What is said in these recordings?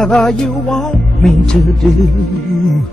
Whatever you want me to do,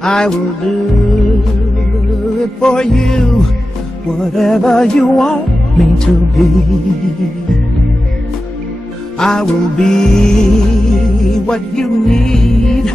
I will do it for you. Whatever you want me to be, I will be what you need.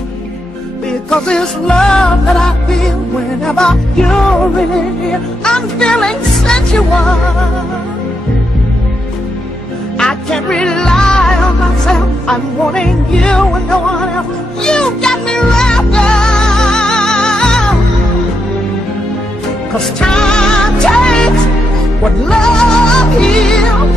Because it's love that I feel whenever you're in here. I'm feeling sensual.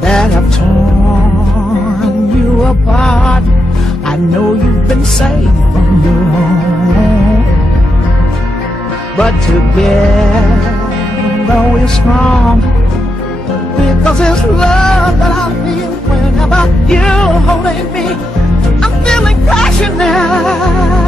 That have torn you apart. I know you've been saved from your home, but together we're strong because it's love that I feel whenever you're holding me. I'm feeling passion now.